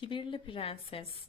Kibirli Prenses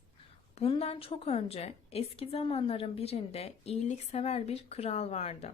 Bundan çok önce eski zamanların birinde iyiliksever bir kral vardı.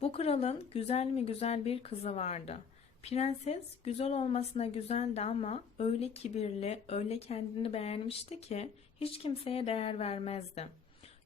Bu kralın güzel mi güzel bir kızı vardı. Prenses güzel olmasına güzeldi ama öyle kibirli, öyle kendini beğenmişti ki hiç kimseye değer vermezdi.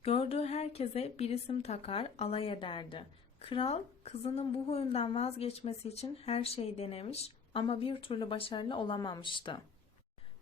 Gördüğü herkese bir isim takar, alay ederdi. Kral kızının bu huyundan vazgeçmesi için her şeyi denemiş ama bir türlü başarılı olamamıştı.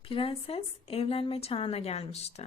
Prenses evlenme çağına gelmişti.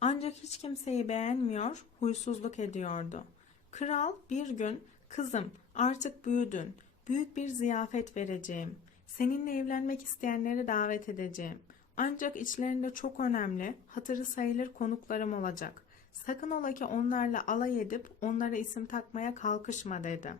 Ancak hiç kimseyi beğenmiyor, huysuzluk ediyordu. Kral bir gün, kızım artık büyüdün, büyük bir ziyafet vereceğim. Seninle evlenmek isteyenleri davet edeceğim. Ancak içlerinde çok önemli, hatırı sayılır konuklarım olacak. Sakın ola ki onlarla alay edip onlara isim takmaya kalkışma dedi.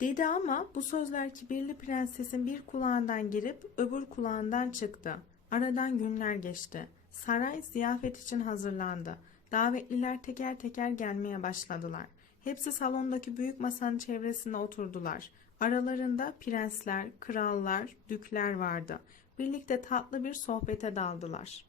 Dedi ama bu sözler kibirli prensesin bir kulağından girip öbür kulağından çıktı. Aradan günler geçti. Saray ziyafet için hazırlandı. Davetliler teker teker gelmeye başladılar. Hepsi salondaki büyük masanın çevresine oturdular. Aralarında prensler, krallar, dükler vardı. Birlikte tatlı bir sohbete daldılar.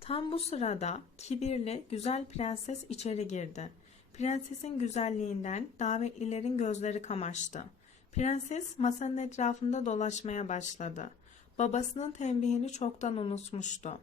Tam bu sırada kibirli, güzel prenses içeri girdi. Prensesin güzelliğinden davetlilerin gözleri kamaştı. Prenses masanın etrafında dolaşmaya başladı. Babasının tembihini çoktan unutmuştu.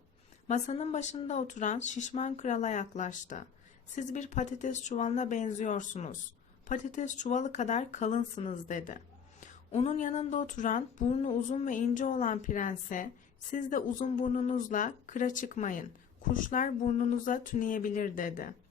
Masanın başında oturan şişman krala yaklaştı. Siz bir patates çuvalına benziyorsunuz. Patates çuvalı kadar kalınsınız dedi. Onun yanında oturan burnu uzun ve ince olan prense siz de uzun burnunuzla kıra çıkmayın. Kuşlar burnunuza tüneyebilir dedi.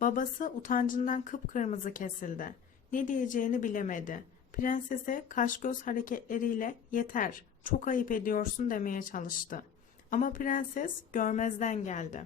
Babası utancından kıpkırmızı kesildi. Ne diyeceğini bilemedi. Prensese kaş göz hareketleriyle yeter, çok ayıp ediyorsun demeye çalıştı. Ama prenses görmezden geldi.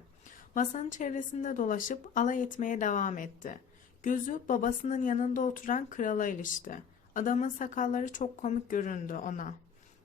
Masanın çevresinde dolaşıp alay etmeye devam etti. Gözü babasının yanında oturan krala ilişti. Adamın sakalları çok komik göründü ona.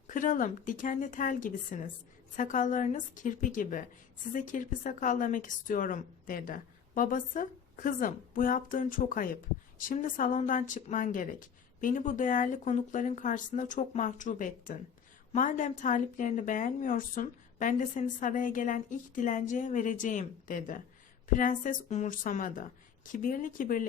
Kralım, dikenli tel gibisiniz. Sakallarınız kirpi gibi. Size kirpi sakallamak istiyorum, dedi. Babası, kızım, bu yaptığın çok ayıp. Şimdi salondan çıkman gerek. Beni bu değerli konukların karşısında çok mahcup ettin. Madem taliplerini beğenmiyorsun, ben de seni saraya gelen ilk dilenciye vereceğim, dedi. Prenses umursamadı. Kibirli kibirli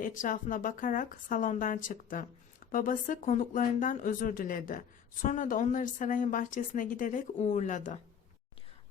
etrafına bakarak salondan çıktı. Babası konuklarından özür diledi. Sonra da onları sarayın bahçesine giderek uğurladı.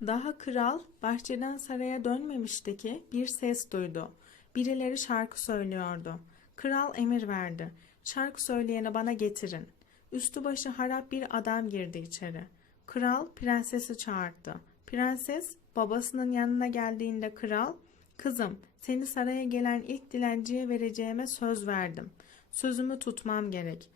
Daha kral bahçeden saraya dönmemişti ki bir ses duydu. Birileri şarkı söylüyordu. Kral emir verdi. Şarkı söyleyeni bana getirin. Üstü başı harap bir adam girdi içeri. Kral prensesi çağırdı. Prenses babasının yanına geldiğinde kral, "Kızım, seni saraya gelen ilk dilenciye vereceğime söz verdim. Sözümü tutmam gerek.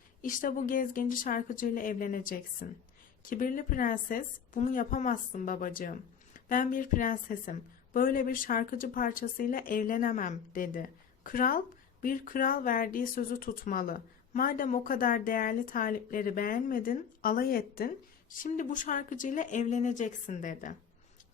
İşte bu gezginci şarkıcıyla evleneceksin." Kibirli prenses, "Bunu yapamazsın babacığım. Ben bir prensesim. Böyle bir şarkıcı parçasıyla evlenemem." dedi. Kral, "Bir kral verdiği sözü tutmalı. Madem o kadar değerli talipleri beğenmedin, alay ettin, şimdi bu şarkıcıyla evleneceksin dedi.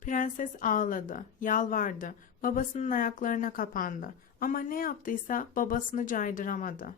Prenses ağladı, yalvardı, babasının ayaklarına kapandı. Ama ne yaptıysa babasını caydıramadı.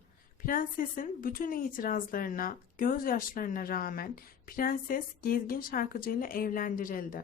Prensesin bütün itirazlarına, gözyaşlarına rağmen prenses gezgin şarkıcıyla evlendirildi.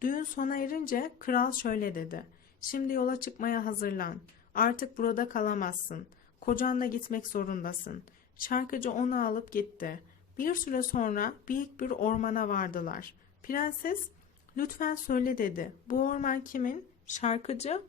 Düğün sona erince kral şöyle dedi. Şimdi yola çıkmaya hazırlan. Artık burada kalamazsın. Kocanla gitmek zorundasın. Şarkıcı onu alıp gitti. Bir süre sonra büyük bir ormana vardılar. Prenses, lütfen söyle dedi. Bu orman kimin? Şarkıcı,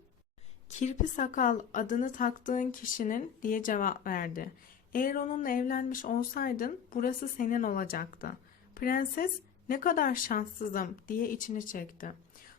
Kirpi Sakal adını taktığın kişinin diye cevap verdi. Eğer onunla evlenmiş olsaydın burası senin olacaktı. Prenses ne kadar şanssızım diye içini çekti.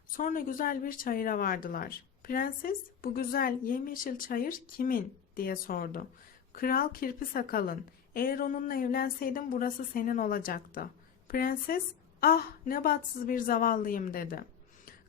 Sonra güzel bir çayıra vardılar. Prenses bu güzel yemyeşil çayır kimin diye sordu. Kral Kirpi Sakal'ın. Eğer onunla evlenseydin burası senin olacaktı. Prenses ah ne bahtsız bir zavallıyım dedi.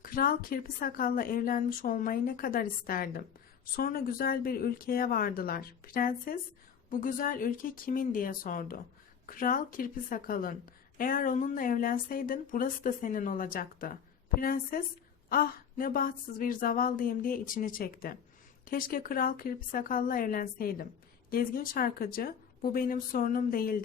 Kral Kirpi Sakal'la evlenmiş olmayı ne kadar isterdim. Sonra güzel bir ülkeye vardılar. Prenses bu güzel ülke kimin diye sordu. Kral Kirpi Sakal'ın. Eğer onunla evlenseydin burası da senin olacaktı. Prenses ah ne bahtsız bir zavallıyım diye içini çekti. Keşke Kral Kirpi Sakal'la evlenseydim. Gezgin şarkıcı bu benim sorunum değil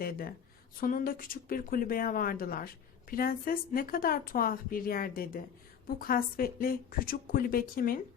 dedi. Sonunda küçük bir kulübeye vardılar. Prenses ne kadar tuhaf bir yer dedi. Bu kasvetli küçük kulübe kimin?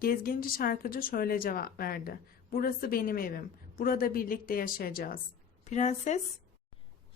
Gezginci şarkıcı şöyle cevap verdi. Burası benim evim. Burada birlikte yaşayacağız. Prenses,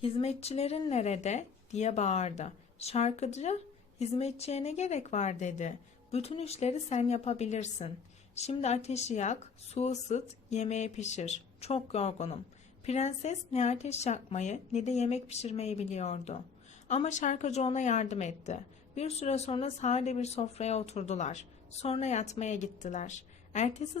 hizmetçilerin nerede? diye bağırdı. Şarkıcı, hizmetçiye ne gerek var dedi. Bütün işleri sen yapabilirsin. Şimdi ateşi yak, su ısıt, yemeği pişir. Çok yorgunum. Prenses ne ateş yakmayı ne de yemek pişirmeyi biliyordu. Ama şarkıcı ona yardım etti. Bir süre sonra sade bir sofraya oturdular. Sonra yatmaya gittiler. Ertesi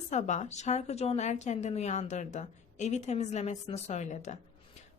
sabah şarkıcı onu erkenden uyandırdı. Evi temizlemesini söyledi.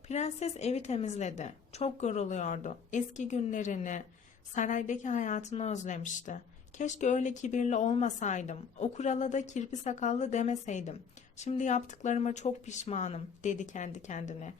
Prenses evi temizledi. Çok yoruluyordu. Eski günlerini, saraydaki hayatını özlemişti. Keşke öyle kibirli olmasaydım. O kurala da kirpi sakallı demeseydim. Şimdi yaptıklarıma çok pişmanım dedi kendi kendine.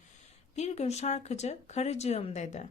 Bir gün şarkıcı karıcığım dedi.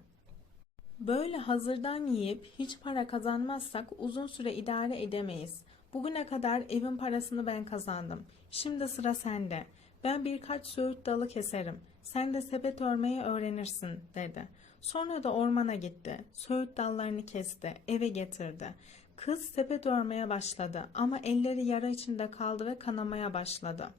Böyle hazırdan yiyip hiç para kazanmazsak uzun süre idare edemeyiz. Bugüne kadar evin parasını ben kazandım. Şimdi sıra sende. Ben birkaç söğüt dalı keserim. Sen de sepet örmeyi öğrenirsin dedi. Sonra da ormana gitti. Söğüt dallarını kesti, eve getirdi. Kız sepet örmeye başladı ama elleri yara içinde kaldı ve kanamaya başladı.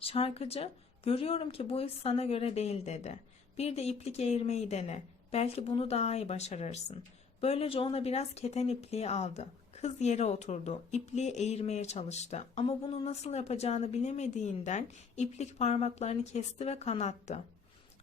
Şarkıcı, görüyorum ki bu iş sana göre değil dedi. Bir de iplik eğirmeyi dene. Belki bunu daha iyi başarırsın. Böylece ona biraz keten ipliği aldı. Kız yere oturdu. İpliği eğirmeye çalıştı. Ama bunu nasıl yapacağını bilemediğinden iplik parmaklarını kesti ve kanattı.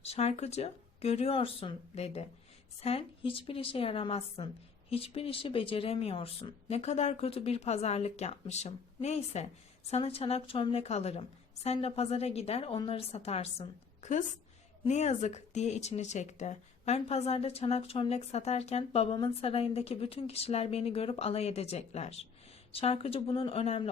Şarkıcı, görüyorsun dedi. Sen hiçbir işe yaramazsın. Hiçbir işi beceremiyorsun. Ne kadar kötü bir pazarlık yapmışım. Neyse, sana çanak çömlek alırım. Sen de pazara gider onları satarsın. Kız, ne yazık diye içini çekti. Ben pazarda çanak çömlek satarken babamın sarayındaki bütün kişiler beni görüp alay edecekler. Şarkıcı bunun önemli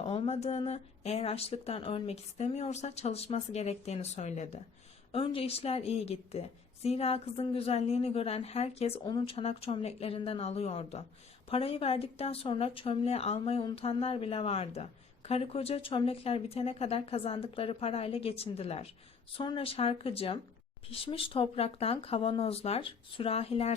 olmadığını, eğer açlıktan ölmek istemiyorsa çalışması gerektiğini söyledi. Önce işler iyi gitti. Zira kızın güzelliğini gören herkes onun çanak çömleklerinden alıyordu. Parayı verdikten sonra çömleği almayı unutanlar bile vardı. Karı koca çömlekler bitene kadar kazandıkları parayla geçindiler. Sonra şarkıcı pişmiş topraktan kavanozlar, sürahiler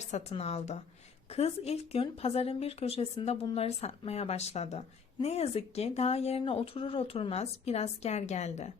satın aldı. Kız ilk gün pazarın bir köşesinde bunları satmaya başladı. Ne yazık ki daha yerine oturur oturmaz bir asker geldi.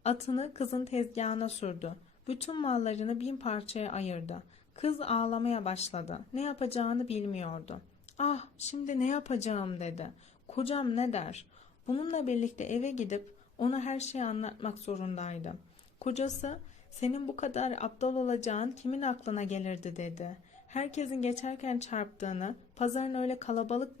Atını kızın tezgahına sürdü. Bütün mallarını bin parçaya ayırdı. Kız ağlamaya başladı. Ne yapacağını bilmiyordu. Ah şimdi ne yapacağım dedi. Kocam ne der? Bununla birlikte eve gidip ona her şeyi anlatmak zorundaydı. Kocası senin bu kadar aptal olacağın kimin aklına gelirdi dedi. Herkesin geçerken çarptığını, pazarın öyle kalabalık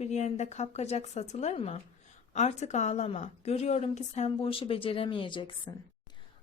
bir yerinde kapkacak satılır mı? Artık ağlama. Görüyorum ki sen bu işi beceremeyeceksin.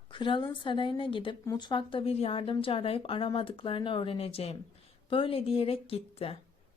Kralın sarayına gidip mutfakta bir yardımcı arayıp aramadıklarını öğreneceğim. Böyle diyerek gitti.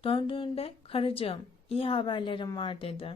Döndüğünde karıcığım iyi haberlerim var dedi.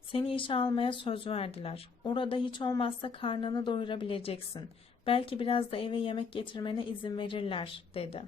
Seni işe almaya söz verdiler. Orada hiç olmazsa karnını doyurabileceksin. Belki biraz da eve yemek getirmene izin verirler dedi.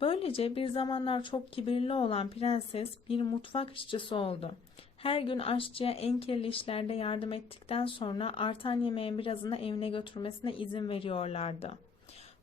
Böylece bir zamanlar çok kibirli olan prenses bir mutfak işçisi oldu. Her gün aşçıya en kirli işlerde yardım ettikten sonra artan yemeğin birazını evine götürmesine izin veriyorlardı.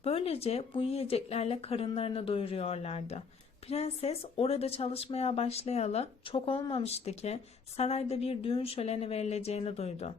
Böylece bu yiyeceklerle karınlarını doyuruyorlardı. Prenses orada çalışmaya başlayalı çok olmamıştı ki sarayda bir düğün şöleni verileceğini duydu.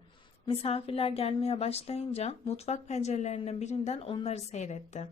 Misafirler gelmeye başlayınca mutfak pencerelerinin birinden onları seyretti.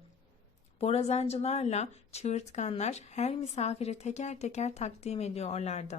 Borazancılarla çığırtkanlar her misafiri teker teker takdim ediyorlardı.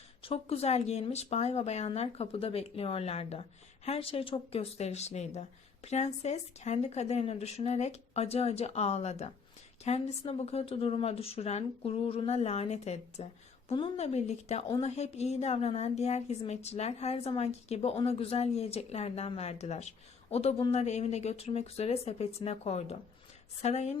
Çok güzel giyinmiş bay ve bayanlar kapıda bekliyorlardı. Her şey çok gösterişliydi. Prenses kendi kaderini düşünerek acı acı ağladı. Kendisini bu kötü duruma düşüren gururuna lanet etti. Bununla birlikte ona hep iyi davranan diğer hizmetçiler her zamanki gibi ona güzel yiyeceklerden verdiler. O da bunları evine götürmek üzere sepetine koydu. Sarayın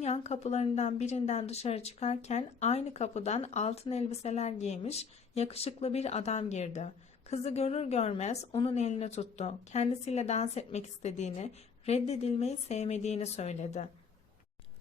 yan kapılarından birinden dışarı çıkarken aynı kapıdan altın elbiseler giymiş yakışıklı bir adam girdi. Kızı görür görmez onun elini tuttu. Kendisiyle dans etmek istediğini, reddedilmeyi sevmediğini söyledi.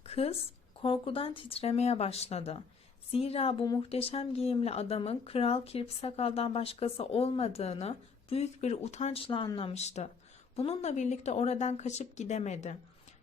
Kız korkudan titremeye başladı. Zira bu muhteşem giyimli adamın kral kirpi sakaldan başkası olmadığını büyük bir utançla anlamıştı. Bununla birlikte oradan kaçıp gidemedi.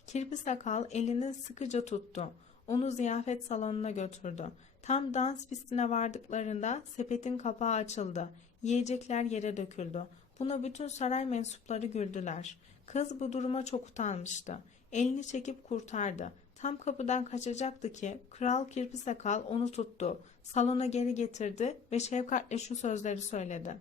Kirpi sakal elini sıkıca tuttu. Onu ziyafet salonuna götürdü. Tam dans pistine vardıklarında sepetin kapağı açıldı. Yiyecekler yere döküldü. Buna bütün saray mensupları güldüler. Kız bu duruma çok utanmıştı. Elini çekip kurtardı. Tam kapıdan kaçacaktı ki Kral Kirpi Sakal onu tuttu. Salona geri getirdi ve şefkatle şu sözleri söyledi.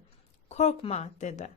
Korkma dedi.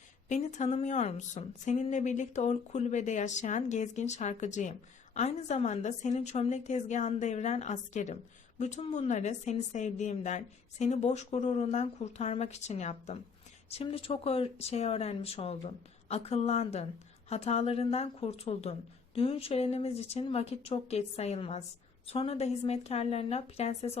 Beni tanımıyor musun? Seninle birlikte o kulübede yaşayan gezgin şarkıcıyım. Aynı zamanda senin çömlek tezgahını deviren askerim. Bütün bunları seni sevdiğimden, seni boş gururundan kurtarmak için yaptım. Şimdi çok şey öğrenmiş oldun. Akıllandın. Hatalarından kurtuldun. Düğün şölenimiz için vakit çok geç sayılmaz. Sonra da hizmetkarlarına prensesi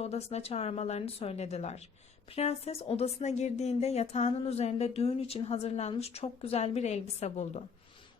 odasına çağırmalarını söylediler. Prenses odasına girdiğinde yatağının üzerinde düğün için hazırlanmış çok güzel bir elbise buldu.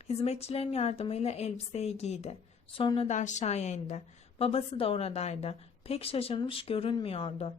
Hizmetçilerin yardımıyla elbiseyi giydi. Sonra da aşağıya indi. Babası da oradaydı. Pek şaşırmış görünmüyordu.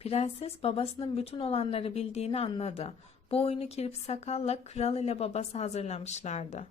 Prenses babasının bütün olanları bildiğini anladı. Bu oyunu Kirpi Sakal'la kral ile babası hazırlamışlardı.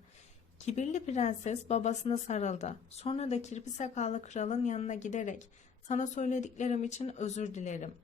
Kibirli prenses babasına sarıldı. Sonra da Kirpi Sakallı kralın yanına giderek sana söylediklerim için özür dilerim.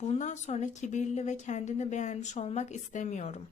Bundan sonra kibirli ve kendini beğenmiş olmak istemiyorum.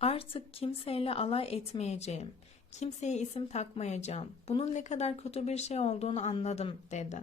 Artık kimseyle alay etmeyeceğim. Kimseye isim takmayacağım. Bunun ne kadar kötü bir şey olduğunu anladım dedi.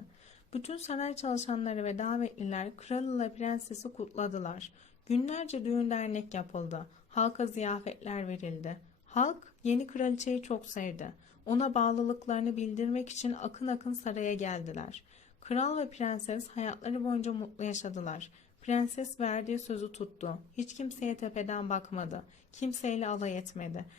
Bütün saray çalışanları ve davetliler kral ile prensesi kutladılar. Günlerce düğün dernek yapıldı. Halka ziyafetler verildi. Halk yeni kraliçeyi çok sevdi. Ona bağlılıklarını bildirmek için akın akın saraya geldiler. Kral ve prenses hayatları boyunca mutlu yaşadılar. Prenses verdiği sözü tuttu. Hiç kimseye tepeden bakmadı. Kimseyle alay etmedi.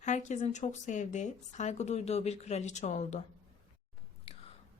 Herkesin çok sevdiği, saygı duyduğu bir kraliçe oldu.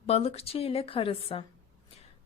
Balıkçı ile karısı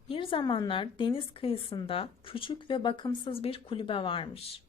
Bir zamanlar deniz kıyısında küçük ve bakımsız bir kulübe varmış.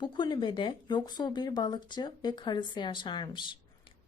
Bu kulübede yoksul bir balıkçı ve karısı yaşarmış.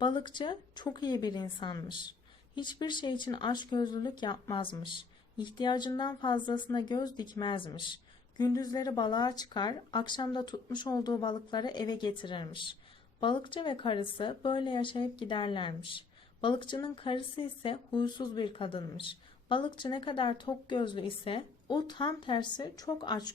Balıkçı çok iyi bir insanmış. Hiçbir şey için açgözlülük yapmazmış. İhtiyacından fazlasına göz dikmezmiş. Gündüzleri balığa çıkar, akşamda tutmuş olduğu balıkları eve getirirmiş. Balıkçı ve karısı böyle yaşayıp giderlermiş. Balıkçının karısı ise huysuz bir kadınmış. Balıkçı ne kadar tok gözlü ise o tam tersi çok aç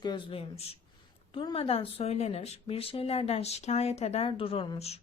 gözlüymüş. Durmadan söylenir, bir şeylerden şikayet eder dururmuş.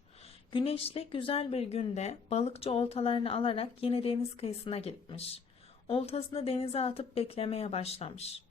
Güneşli güzel bir günde balıkçı oltalarını alarak yine deniz kıyısına gitmiş. Oltasını denize atıp beklemeye başlamış.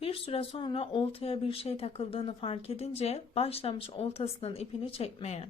Bir süre sonra oltaya bir şey takıldığını fark edince başlamış oltasının ipini çekmeye.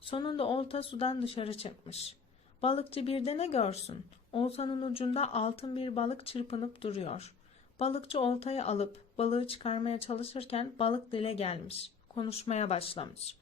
Sonunda olta sudan dışarı çıkmış. Balıkçı bir de ne görsün? Oltanın ucunda altın bir balık çırpınıp duruyor. Balıkçı oltayı alıp balığı çıkarmaya çalışırken balık dile gelmiş. Konuşmaya başlamış.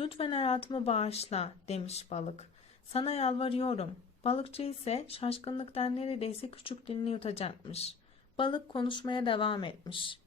Lütfen hayatımı bağışla demiş balık. Sana yalvarıyorum. Balıkçı ise şaşkınlıktan neredeyse küçük dilini yutacakmış. Balık konuşmaya devam etmiş.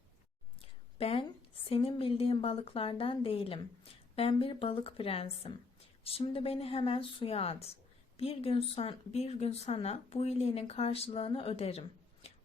Ben senin bildiğin balıklardan değilim. Ben bir balık prensim. Şimdi beni hemen suya at. Bir gün, san, bir gün sana bu iyiliğinin karşılığını öderim.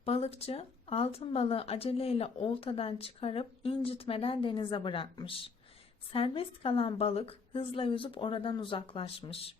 Balıkçı altın balığı aceleyle oltadan çıkarıp incitmeden denize bırakmış. Serbest kalan balık hızla yüzüp oradan uzaklaşmış.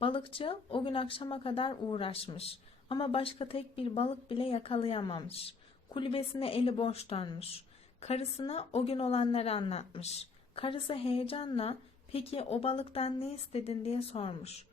Balıkçı o gün akşama kadar uğraşmış ama başka tek bir balık bile yakalayamamış. Kulübesine eli boş dönmüş. Karısına o gün olanları anlatmış. Karısı heyecanla peki o balıktan ne istedin diye sormuş.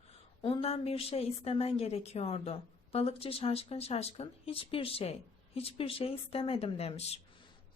Ondan bir şey istemen gerekiyordu. Balıkçı şaşkın şaşkın hiçbir şey, hiçbir şey istemedim demiş.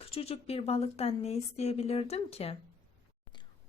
Küçücük bir balıktan ne isteyebilirdim ki?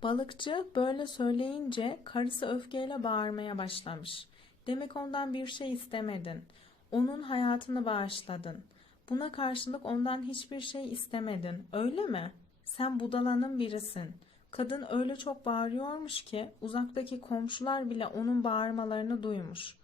Balıkçı böyle söyleyince karısı öfkeyle bağırmaya başlamış. Demek ondan bir şey istemedin. Onun hayatını bağışladın. Buna karşılık ondan hiçbir şey istemedin. Öyle mi? Sen budalanın birisin. Kadın öyle çok bağırıyormuş ki uzaktaki komşular bile onun bağırmalarını duymuş.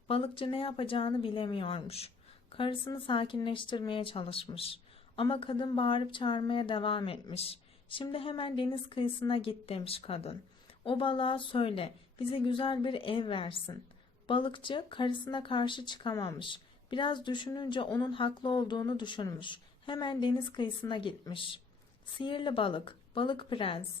Balıkçı ne yapacağını bilemiyormuş. Karısını sakinleştirmeye çalışmış. Ama kadın bağırıp çağırmaya devam etmiş. Şimdi hemen deniz kıyısına git demiş kadın. O balığa söyle, bize güzel bir ev versin. Balıkçı karısına karşı çıkamamış. Biraz düşününce onun haklı olduğunu düşünmüş. Hemen deniz kıyısına gitmiş. Sihirli balık, balık prens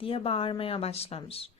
diye bağırmaya başlamış.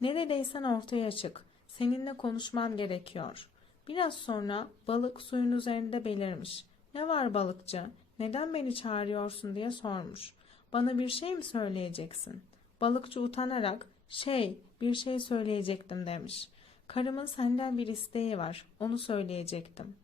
Neredeysen ortaya çık. Seninle konuşmam gerekiyor. Biraz sonra balık suyun üzerinde belirmiş. Ne var balıkçı? neden beni çağırıyorsun diye sormuş. Bana bir şey mi söyleyeceksin? Balıkçı utanarak şey bir şey söyleyecektim demiş. Karımın senden bir isteği var. Onu söyleyecektim.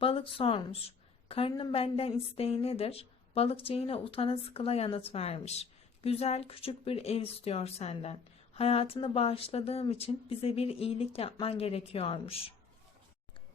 Balık sormuş. Karının benden isteği nedir? Balıkçı yine utana sıkıla yanıt vermiş. Güzel küçük bir ev istiyor senden. Hayatını bağışladığım için bize bir iyilik yapman gerekiyormuş.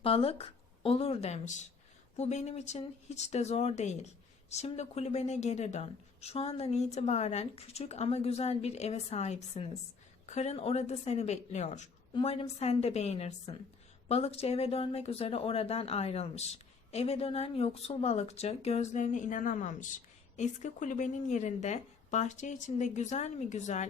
Balık olur demiş. Bu benim için hiç de zor değil. Şimdi kulübene geri dön. Şu andan itibaren küçük ama güzel bir eve sahipsiniz. Karın orada seni bekliyor. Umarım sen de beğenirsin. Balıkçı eve dönmek üzere oradan ayrılmış. Eve dönen yoksul balıkçı gözlerine inanamamış. Eski kulübenin yerinde bahçe içinde güzel mi güzel,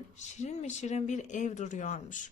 şirin mi şirin bir ev duruyormuş.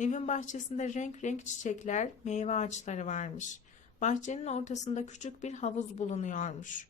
Evin bahçesinde renk renk çiçekler, meyve ağaçları varmış. Bahçenin ortasında küçük bir havuz bulunuyormuş.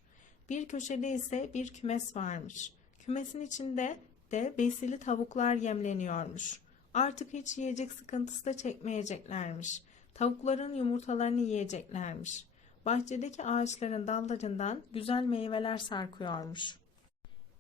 Bir köşede ise bir kümes varmış. Kümesin içinde de besili tavuklar yemleniyormuş. Artık hiç yiyecek sıkıntısı da çekmeyeceklermiş. Tavukların yumurtalarını yiyeceklermiş. Bahçedeki ağaçların dallarından güzel meyveler sarkıyormuş.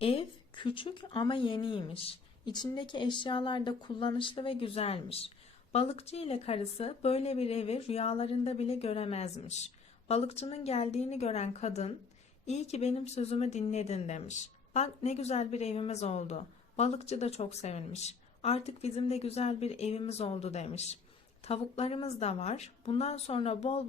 Ev küçük ama yeniymiş. İçindeki eşyalar da kullanışlı ve güzelmiş. Balıkçı ile karısı böyle bir evi rüyalarında bile göremezmiş. Balıkçının geldiğini gören kadın, iyi ki benim sözümü dinledin demiş. Bak ne güzel bir evimiz oldu. Balıkçı da çok sevinmiş. Artık bizim de güzel bir evimiz oldu demiş. Tavuklarımız da var. Bundan sonra bol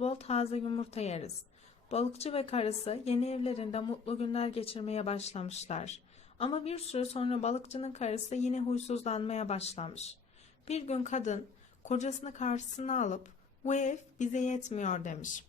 bol taze yumurta yeriz. Balıkçı ve karısı yeni evlerinde mutlu günler geçirmeye başlamışlar. Ama bir süre sonra balıkçının karısı yine huysuzlanmaya başlamış. Bir gün kadın kocasını karşısına alıp bu ev bize yetmiyor demiş.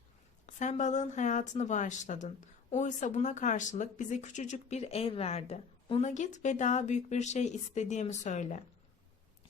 Sen balığın hayatını bağışladın. O ise buna karşılık bize küçücük bir ev verdi. Ona git ve daha büyük bir şey istediğimi söyle.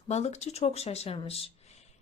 Balıkçı çok şaşırmış.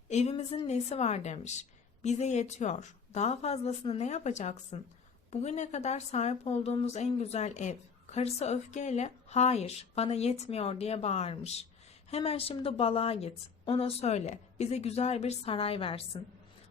Evimizin nesi var demiş. Bize yetiyor. Daha fazlasını ne yapacaksın? Bugüne kadar sahip olduğumuz en güzel ev. Karısı öfkeyle hayır bana yetmiyor diye bağırmış. Hemen şimdi balığa git. Ona söyle bize güzel bir saray versin.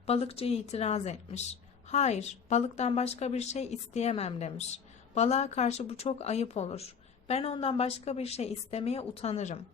Balıkçı itiraz etmiş. Hayır balıktan başka bir şey isteyemem demiş. Balığa karşı bu çok ayıp olur. Ben ondan başka bir şey istemeye utanırım.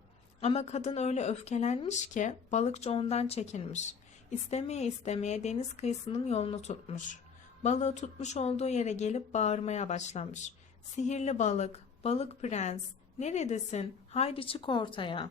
Ama kadın öyle öfkelenmiş ki balıkçı ondan çekinmiş. İstemeye istemeye deniz kıyısının yolunu tutmuş. Balığı tutmuş olduğu yere gelip bağırmaya başlamış. Sihirli balık, balık prens, neredesin? Haydi çık ortaya.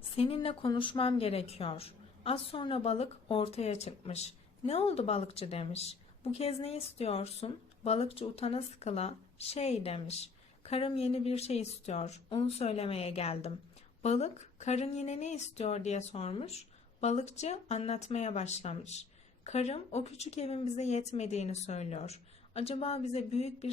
Seninle konuşmam gerekiyor. Az sonra balık ortaya çıkmış. Ne oldu balıkçı demiş. Bu kez ne istiyorsun? Balıkçı utana sıkıla şey demiş. Karım yeni bir şey istiyor. Onu söylemeye geldim. Balık karın yine ne istiyor diye sormuş. Balıkçı anlatmaya başlamış. Karım o küçük evin bize yetmediğini söylüyor. Acaba bize büyük bir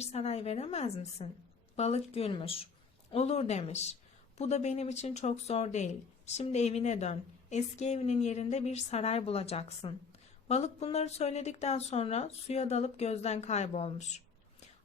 saray veremez misin? Balık gülmüş. Olur demiş. Bu da benim için çok zor değil. Şimdi evine dön. Eski evinin yerinde bir saray bulacaksın. Balık bunları söyledikten sonra suya dalıp gözden kaybolmuş.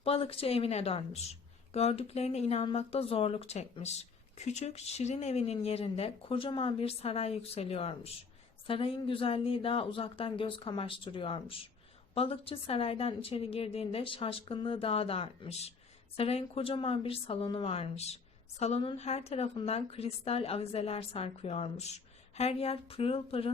Balıkçı evine dönmüş. Gördüklerine inanmakta zorluk çekmiş. Küçük, şirin evinin yerinde kocaman bir saray yükseliyormuş. Sarayın güzelliği daha uzaktan göz kamaştırıyormuş. Balıkçı saraydan içeri girdiğinde şaşkınlığı daha da artmış. Sarayın kocaman bir salonu varmış. Salonun her tarafından kristal avizeler sarkıyormuş. Her yer pırıl pırıl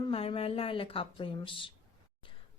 mermerlerle kaplıymış.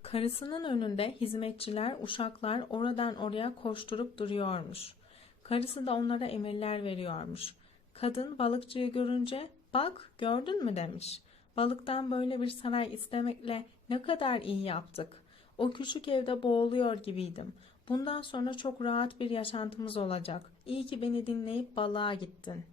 Karısının önünde hizmetçiler, uşaklar oradan oraya koşturup duruyormuş. Karısı da onlara emirler veriyormuş. Kadın balıkçıyı görünce bak gördün mü demiş. Balıktan böyle bir saray istemekle ne kadar iyi yaptık. O küçük evde boğuluyor gibiydim. Bundan sonra çok rahat bir yaşantımız olacak. İyi ki beni dinleyip balığa gittin.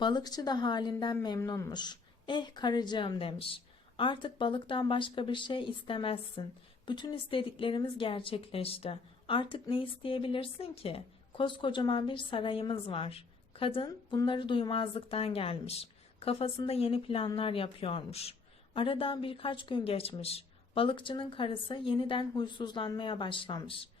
Balıkçı da halinden memnunmuş. Eh karıcığım demiş. Artık balıktan başka bir şey istemezsin. Bütün istediklerimiz gerçekleşti. Artık ne isteyebilirsin ki? Koskocaman bir sarayımız var. Kadın bunları duymazlıktan gelmiş. Kafasında yeni planlar yapıyormuş. Aradan birkaç gün geçmiş. Balıkçının karısı yeniden huysuzlanmaya başlamış.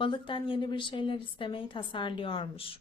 Balıktan yeni bir şeyler istemeyi tasarlıyormuş.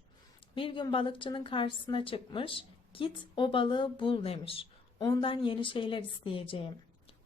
Bir gün balıkçının karşısına çıkmış, git o balığı bul demiş. Ondan yeni şeyler isteyeceğim.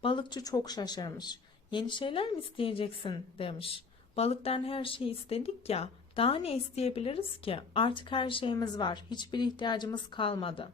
Balıkçı çok şaşırmış. Yeni şeyler mi isteyeceksin demiş. Balıktan her şeyi istedik ya, Daha ne isteyebiliriz ki? Artık her şeyimiz var. Hiçbir ihtiyacımız kalmadı.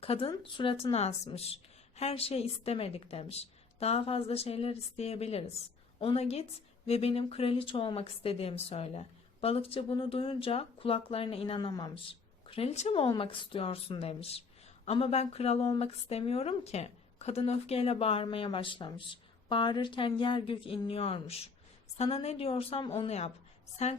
Kadın suratını asmış. Her şey istemedik demiş. Daha fazla şeyler isteyebiliriz. Ona git ve benim kraliçe olmak istediğimi söyle. Balıkçı bunu duyunca kulaklarına inanamamış. Kraliçe mi olmak istiyorsun demiş. Ama ben kral olmak istemiyorum ki. Kadın öfkeyle bağırmaya başlamış. Bağırırken yer gök inliyormuş. Sana ne diyorsam onu yap. Sen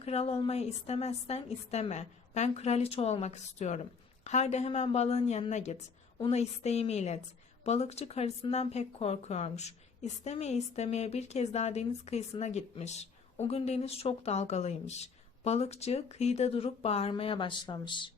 kral olmayı istemezsen isteme. Ben kraliçe olmak istiyorum. Haydi hemen balığın yanına git. Ona isteğimi ilet. Balıkçı karısından pek korkuyormuş. İstemeye istemeye bir kez daha deniz kıyısına gitmiş. O gün deniz çok dalgalıymış. Balıkçı kıyıda durup bağırmaya başlamış.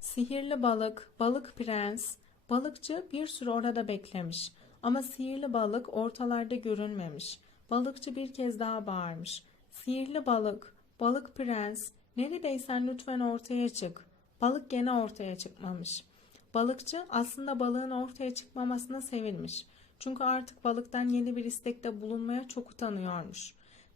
Sihirli balık, balık prens. Balıkçı bir süre orada beklemiş. Ama sihirli balık ortalarda görünmemiş. Balıkçı bir kez daha bağırmış. Sihirli balık, balık prens, neredeysen lütfen ortaya çık. Balık gene ortaya çıkmamış. Balıkçı aslında balığın ortaya çıkmamasına sevinmiş. Çünkü artık balıktan yeni bir istekte bulunmaya çok utanıyormuş.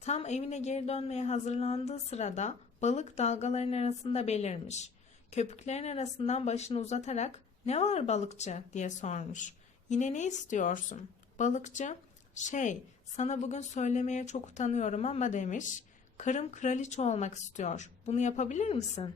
Tam evine geri dönmeye hazırlandığı sırada balık dalgaların arasında belirmiş. Köpüklerin arasından başını uzatarak "Ne var balıkçı?" diye sormuş. "Yine ne istiyorsun?" Balıkçı "Şey, sana bugün söylemeye çok utanıyorum ama" demiş. "Karım kraliçe olmak istiyor. Bunu yapabilir misin?"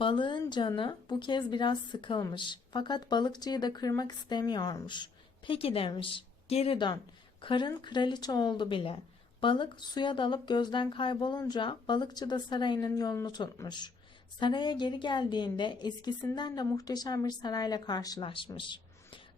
Balığın canı bu kez biraz sıkılmış. Fakat balıkçıyı da kırmak istemiyormuş. Peki demiş. Geri dön. Karın kraliçe oldu bile. Balık suya dalıp gözden kaybolunca balıkçı da sarayının yolunu tutmuş. Saraya geri geldiğinde eskisinden de muhteşem bir sarayla karşılaşmış.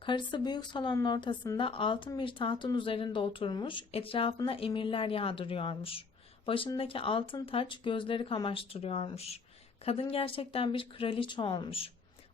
Karısı büyük salonun ortasında altın bir tahtın üzerinde oturmuş, etrafına emirler yağdırıyormuş. Başındaki altın taç gözleri kamaştırıyormuş. Kadın gerçekten bir kraliçe olmuş.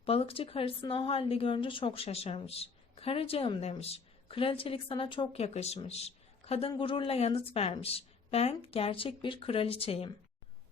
Balıkçı karısını o halde görünce çok şaşırmış. Karıcığım demiş. Kraliçelik sana çok yakışmış. Kadın gururla yanıt vermiş. Ben gerçek bir kraliçeyim.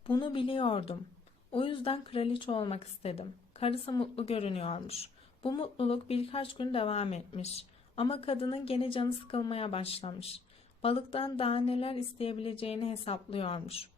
Bunu biliyordum. O yüzden kraliçe olmak istedim. Karısı mutlu görünüyormuş. Bu mutluluk birkaç gün devam etmiş. Ama kadının gene canı sıkılmaya başlamış. Balıktan daha neler isteyebileceğini hesaplıyormuş.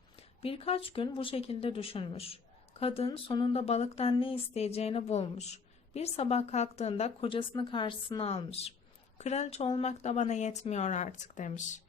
Birkaç gün bu şekilde düşünmüş. Kadın sonunda balıktan ne isteyeceğini bulmuş. Bir sabah kalktığında kocasını karşısına almış. Kraliçe olmak da bana yetmiyor artık demiş.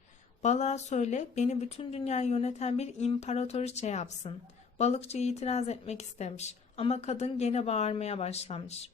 Balığa söyle beni bütün dünyayı yöneten bir imparatoriçe yapsın. Balıkçı itiraz etmek istemiş ama kadın gene bağırmaya başlamış.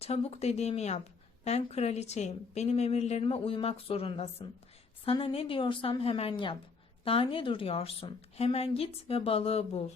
Çabuk dediğimi yap. Ben kraliçeyim. Benim emirlerime uymak zorundasın. Sana ne diyorsam hemen yap. Daha ne duruyorsun? Hemen git ve balığı bul.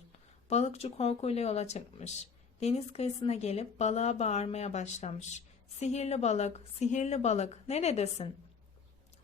Balıkçı korkuyla yola çıkmış. Deniz kıyısına gelip balığa bağırmaya başlamış. Sihirli balık, sihirli balık, neredesin?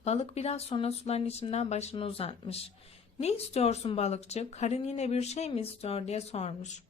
Balık biraz sonra suların içinden başını uzatmış. Ne istiyorsun balıkçı? Karın yine bir şey mi istiyor diye sormuş.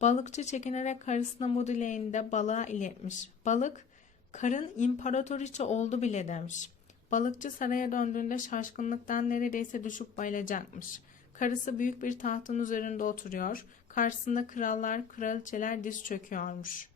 Balıkçı çekinerek karısına bu dileğini balığa iletmiş. Balık, karın imparatoriçe oldu bile demiş. Balıkçı saraya döndüğünde şaşkınlıktan neredeyse düşüp bayılacakmış. Karısı büyük bir tahtın üzerinde oturuyor. Karşısında krallar, kraliçeler diz çöküyormuş.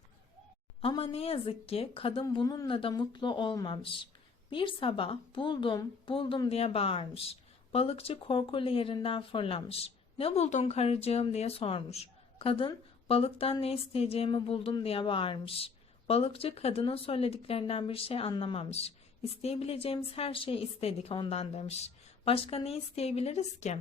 Ama ne yazık ki kadın bununla da mutlu olmamış. Bir sabah buldum, buldum diye bağırmış. Balıkçı korkuyla yerinden fırlamış. Ne buldun karıcığım diye sormuş. Kadın balıktan ne isteyeceğimi buldum diye bağırmış. Balıkçı kadının söylediklerinden bir şey anlamamış. İsteyebileceğimiz her şeyi istedik ondan demiş. Başka ne isteyebiliriz ki?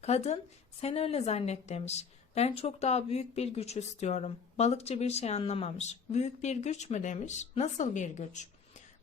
Kadın sen öyle zannet demiş. Ben çok daha büyük bir güç istiyorum. Balıkçı bir şey anlamamış. Büyük bir güç mü demiş. Nasıl bir güç?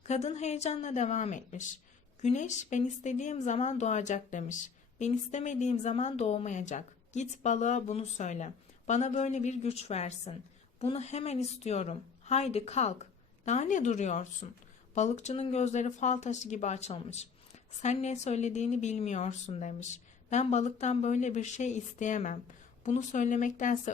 Kadın heyecanla devam etmiş. Güneş ben istediğim zaman doğacak demiş. Ben istemediğim zaman doğmayacak. Git balığa bunu söyle. Bana böyle bir güç versin. Bunu hemen istiyorum. Haydi kalk. Daha ne duruyorsun? Balıkçının gözleri fal taşı gibi açılmış. Sen ne söylediğini bilmiyorsun demiş. Ben balıktan böyle bir şey isteyemem. Bunu söylemektense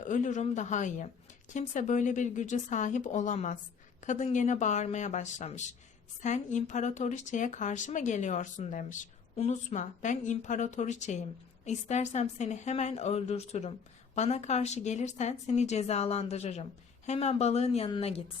ölürüm daha iyi. Kimse böyle bir güce sahip olamaz. Kadın gene bağırmaya başlamış. Sen imparatoriçeye karşı mı geliyorsun demiş. Unutma ben imparatoriçeyim. İstersem seni hemen öldürtürüm. Bana karşı gelirsen seni cezalandırırım. Hemen balığın yanına git.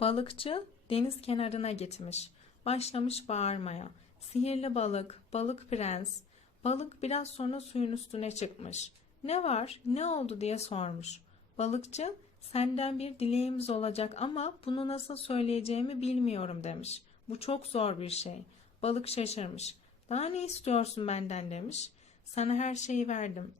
Balıkçı deniz kenarına gitmiş. Başlamış bağırmaya. Sihirli balık, balık prens. Balık biraz sonra suyun üstüne çıkmış. Ne var, ne oldu diye sormuş. Balıkçı, senden bir dileğimiz olacak ama bunu nasıl söyleyeceğimi bilmiyorum demiş. Bu çok zor bir şey. Balık şaşırmış. Daha ne istiyorsun benden demiş. Sana her şeyi verdim.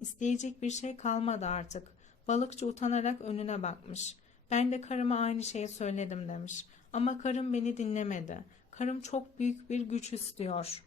İsteyecek bir şey kalmadı artık. Balıkçı utanarak önüne bakmış. Ben de karıma aynı şeyi söyledim demiş. Ama karım beni dinlemedi. Karım çok büyük bir güç istiyor.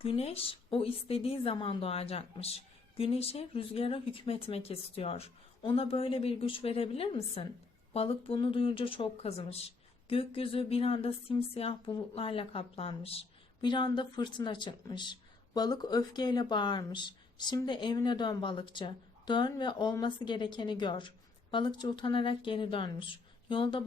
Güneş o istediği zaman doğacakmış. Güneşe rüzgara hükmetmek istiyor. Ona böyle bir güç verebilir misin? Balık bunu duyunca çok kızmış. Gökyüzü bir anda simsiyah bulutlarla kaplanmış. Bir anda fırtına çıkmış. Balık öfkeyle bağırmış. Şimdi evine dön balıkçı. Dön ve olması gerekeni gör. Balıkçı utanarak geri dönmüş. Yolda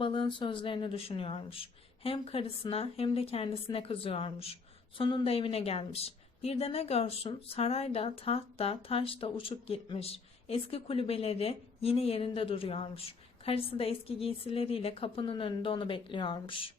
balığın sözlerini düşünüyormuş. Hem karısına hem de kendisine kızıyormuş. Sonunda evine gelmiş. Bir de ne görsün sarayda, tahtta, taşta uçup gitmiş. Eski kulübeleri yine yerinde duruyormuş. Karısı da eski giysileriyle kapının önünde onu bekliyormuş.